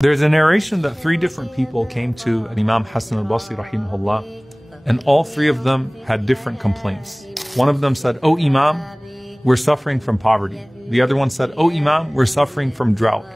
There's a narration that three different people came to Imam Hassan al-Basri rahimahullah and all three of them had different complaints. One of them said, Oh Imam, we're suffering from poverty. The other one said, Oh Imam, we're suffering from drought.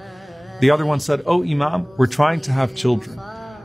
The other one said, Oh Imam, we're trying to have children.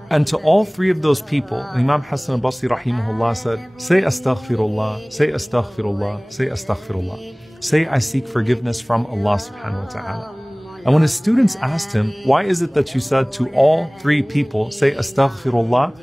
And to all three of those people, Imam Hassan al-Basri rahimahullah said, Say astaghfirullah, say astaghfirullah, say astaghfirullah. Say I seek forgiveness from Allah subhanahu wa ta'ala. And when his students asked him, why is it that you said to all three people, say astaghfirullah?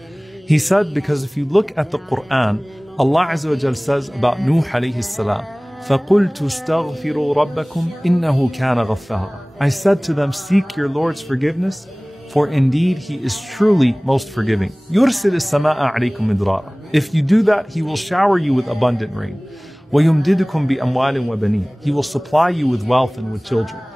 He said, because if you look at the Quran, Allah Azza wa Jal says about Nuh alayhi salam, فَقُلْتُ اسْتَغْفِرُوا رَبَّكُمْ إِنَّهُ كَانَ غَفَّارًا I said to them, seek your Lord's forgiveness, for indeed He is truly most forgiving. يُرْسِلِ السَّمَاءَ عَلَيْكُمْ مِدْرَارًا If you do that, He will shower you with abundant rain. وَيُمْدِدُكُمْ بِأَمْوَالٍ وَبَنِينَ He will supply you with wealth and with children.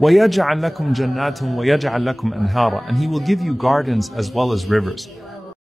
وَيَجْعَلْ لَكُمْ جَنَّاتٍ وَيَجْعَلْ لَكُمْ أَنْهَارًا And He will give you gardens as well as rivers.